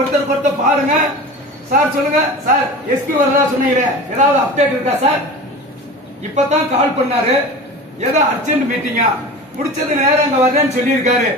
ஒருத்தருக்கு ஒருத்தர் பாருங்க. சார் சொல்லுங்க. சார் எஸ்பி வரதா சொன்னீங்களே. ஏதாவது அப்டேட் இருக்கா சார்? இப்பதான் கால் பண்ணாரு. ஏதோ அர்ஜென்ட் மீட்டிங்கா முடிச்சது நேரம் அங்க வர்றேன்னு சொல்லியிருக்காரு.